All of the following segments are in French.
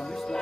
l'arbuste là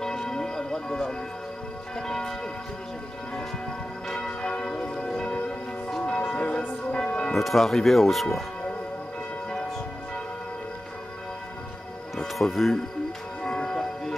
J'ai mis à droite de l'arbuste. D'accord, j'ai déjà vu. Notre arrivée à Ossois. Notre vue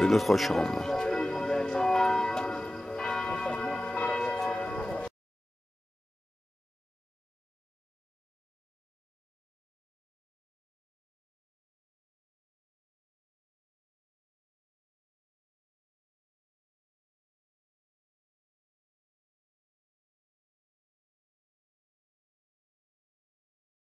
de notre chambre.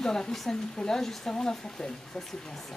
Dans la rue Saint-Nicolas, juste avant la fontaine. Ça, c'est bien ça.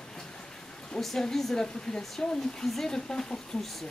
Au service de la population, on y cuisait le pain pour tous.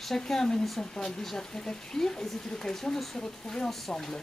Chacun amenait son pain déjà prêt à cuire et c'était l'occasion de se retrouver ensemble.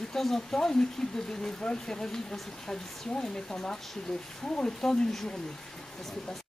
De temps en temps, une équipe de bénévoles fait revivre cette tradition et met en marche le four le temps d'une journée.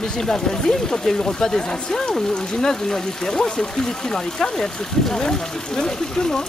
Mais j'ai ma voisine, quand il y a eu le repas des anciens, au, au gymnase de Noyer-Perron, elle s'est pris les dans les câbles et elle se fait le même truc que moi.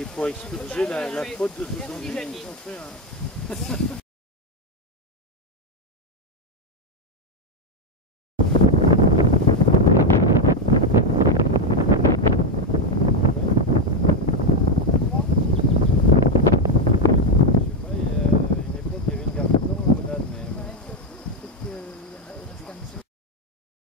Et pour expurger la, faute de 70, ils ont fait un...